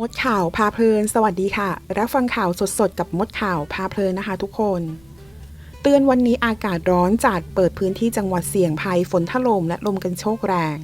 มดข่าวพาเพลิน สวัสดีค่ะ รับฟังข่าวสดๆ กับมดข่าวพาเพลินนะคะทุกคน เตือนวันนี้อากาศร้อนจัดเปิดพื้นที่จังหวัดเสี่ยงภัยฝนถล่มและลมกันโชกแรง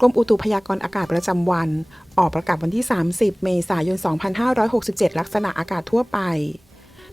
กรมอุตุพยากรณ์อากาศประจำวัน ออกประกาศวันที่ 30 เมษายน 2567 ลักษณะอากาศทั่วไป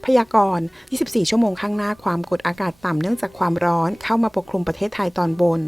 พยากรณ์ 24 ชั่วโมงข้างหน้าความกดอากาศต่ำเนื่องจากความร้อนเข้ามาปกคลุมประเทศไทยตอนบน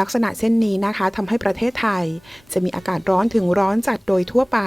ลักษณะเช่นนี้นะคะทำให้ประเทศไทย จะมีอากาศร้อนถึงร้อนจัดโดยทั่วไป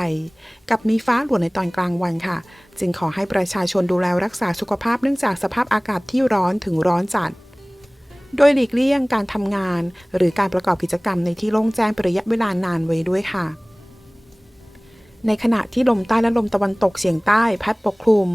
กับมีฟ้าหลวในตอนกลางวันค่ะ จึงขอให้ประชาชนดูแลรักษาสุขภาพเนื่องจากสภาพอากาศที่ร้อนถึงร้อนจัดโดยหลีกเลี่ยงการทำงาน หรือการประกอบกิจกรรมในที่โล่งแจ้งเป็นระยะเวลานานไว้ด้วยค่ะ ในขณะที่ลมใต้และลมตะวันตกเฉียงใต้พัดปกคลุม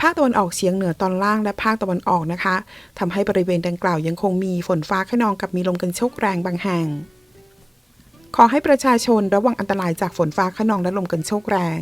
ภาคตะวันออกเฉียงเหนือตอนล่างและภาคตะวันออกนะคะทำให้บริเวณดังกล่าวยังคงมีฝนฟ้าขนองกับมีลมกันโชกแรงบางแห่ง ขอให้ประชาชนระวังอันตรายจากฝนฟ้าขนองและลมกันโชกแรง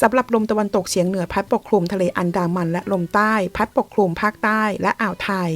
สำหรับลมตะวันตกเฉียงเหนือพัดปกคลุมทะเลอันดามันและลมใต้ พัดปกคลุมภาคใต้และอ่าวไทย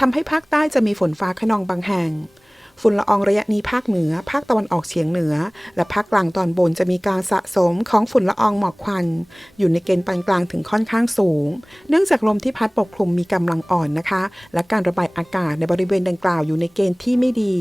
ทำให้ภาคใต้จะมีฝนฟ้าขนองบางแห่ง ฝุ่นละอองระยะนี้ภาคเหนือ ภาคตะวันออกเฉียงเหนือ และภาคกลางตอนบนจะมีการสะสมของฝุ่นละอองหมอกควัน อยู่ในเกณฑ์ปานกลางถึงค่อนข้างสูง เนื่องจากลมที่พัดปกคลุมมีกำลังอ่อนนะคะ และการระบายอากาศในบริเวณดังกล่าวอยู่ในเกณฑ์ที่ไม่ดี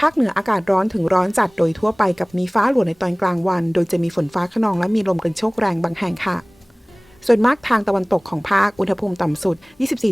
ภาคเหนืออากาศร้อนถึงร้อนจัดโดยทั่วไปกับมีฟ้าหลวในตอนกลางวัน โดยจะมีฝนฟ้าขนองและมีลมกันโชกแรงบางแห่งค่ะ ส่วนมากทางตะวันตกของภาค อุณหภูมิต่ำสุด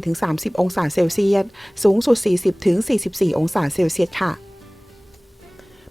24-30 องศาเซลเซียส สูงสุด 40-44 องศาเซลเซียสค่ะ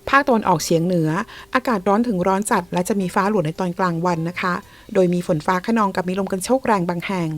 ภาคตะวันออกเฉียงเหนือ อากาศร้อนถึงร้อนจัด และจะมีฟ้าหลวในตอนกลางวันนะคะ โดยมีฝนฟ้าขนองกับมีลมกันโชกแรงบางแห่ง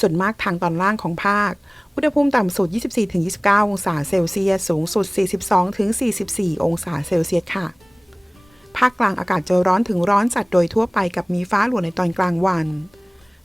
ส่วนมากทางตอนล่างของภาค อุณหภูมิต่ำสุด 24-29 องศาเซลเซียส สูงสุด 42-44 องศาเซลเซียสค่ะภาคกลางอากาศจะร้อนถึงร้อนจัดโดยทั่วไปกับมีฟ้าหลวในตอนกลางวัน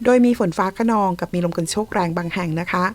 โดยมีฝนฟ้าขนองกับมีลมกันโชกแรงบางแห่งนะคะ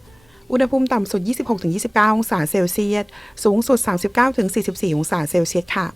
อุณหภูมิต่ำสุด 26-29 องศาเซลเซียส สูงสุด 39-44 องศาเซลเซียสค่ะ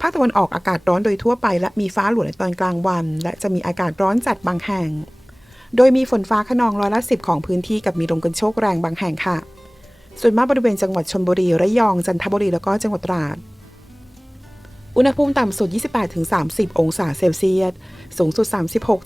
ภาคตะวันออกอากาศร้อนโดยทั่วไปและมีฟ้าหลวในตอนกลางวัน และจะมีอากาศร้อนจัดบางแห่ง โดยมีฝนฟ้าขนองร้อยละสิบของพื้นที่กับมีลมกันโชกแรงบางแห่งค่ะ ส่วนมากบริเวณจังหวัดชลบุรี ระยอง จันทบุรี แล้วก็จังหวัดตราด อุณหภูมิต่ำสุด 28-30 องศาเซลเซียส สูงสุด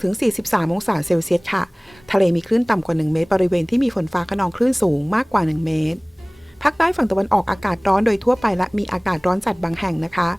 36-43 องศาเซลเซียสค่ะ ทะเลมีคลื่นต่ำกว่า 1 เมตร บริเวณที่มีฝนฟ้าขนองคลื่นสูงมากกว่า 1 เมตร ภาคใต้ฝั่งตะวันออกอากาศร้อนโดยทั่วไปและมีอากาศร้อนจัดบางแห่งนะคะ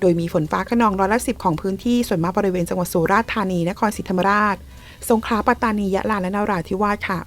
โดยมีฝนฟ้าขนองร้อยละสิบของพื้นที่ ส่วนมากบริเวณจังหวัดสุราษฎร์ธานี นครศรีธรรมราช สงขลา ปัตตานี ยะลา และนราธิวาสค่ะ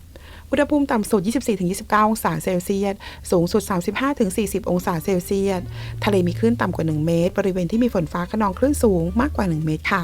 อุณหภูมิต่ำสุด 24-29 องศาเซลเซียส สูงสุด 35-40 องศาเซลเซียส ทะเลมีคลื่นต่ำกว่า 1 เมตร บริเวณที่มีฝนฟ้าขนองคลื่นสูงมากกว่า 1 เมตรค่ะ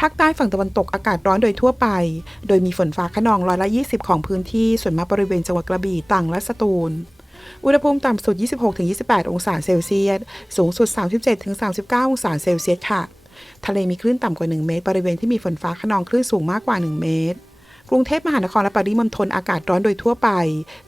ภาคใต้ฝั่งตะวันตกอากาศร้อนโดยทั่วไป โดยมีฝนฟ้าขนองร้อยละ 20 ของพื้นที่ ส่วนมากบริเวณจังหวัดกระบี่ตรังและสตูล อุณหภูมิต่ำสุด 26-28 องศาเซลเซียส สูงสุด 37-39 องศาเซลเซียสค่ะ ทะเลมีคลื่นต่ำกว่า 1 เมตร บริเวณที่มีฝนฟ้าขนองคลื่นสูงมากกว่า 1 เมตร กรุงเทพมหานครและปริมณฑลอากาศร้อนโดยทั่วไป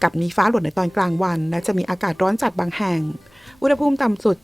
กับมีฟ้าหลวในตอนกลางวัน และจะมีอากาศร้อนจัดบางแห่ง อุณหภูมิต่ำสุด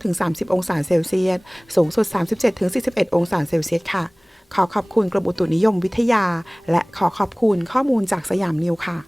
29-30 องศาเซลเซียส สูงสุด 37-41 องศาเซลเซียสค่ะ ขอขอบคุณกรมอุตุนิยมวิทยา และขอขอบคุณข้อมูลจากสยามนิวค่ะ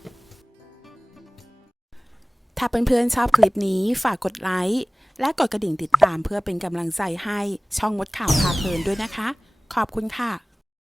ถ้าเพื่อนๆชอบคลิปนี้ฝากกดไลค์และกดกระดิ่งติดตามเพื่อเป็นกำลังใจให้ช่องมดข่าวพาเพลินด้วยนะคะ ขอบคุณค่ะ